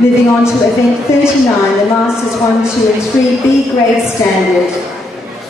Moving on to event 39, the Masters 1, 2 and 3 B grade standard.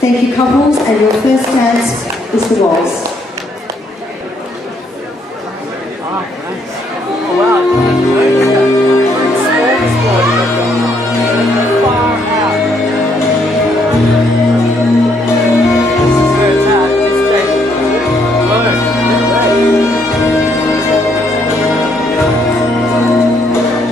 Thank you couples and your first dance is the waltz. Ah,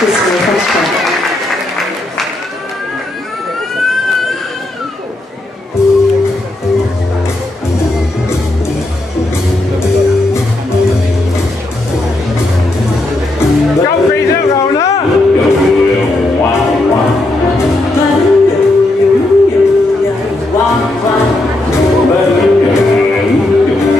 this way comes from.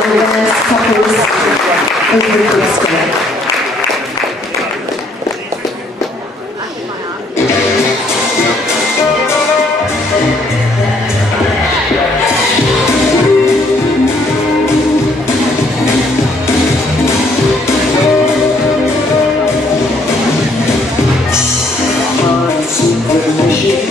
Supervision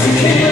to kill